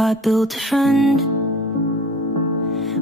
I built a friend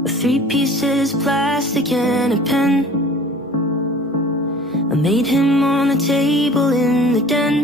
with three pieces plastic and a pen. I made him on the table in the den.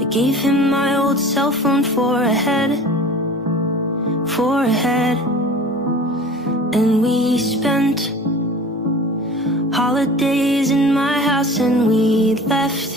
I gave him my old cell phone for a head, for a head. And we spent holidays in my house and we left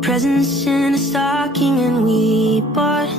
presents in a stocking and we bought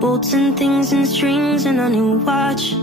bolts and things and strings and a new watch.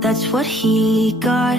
That's what he got.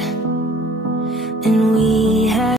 And we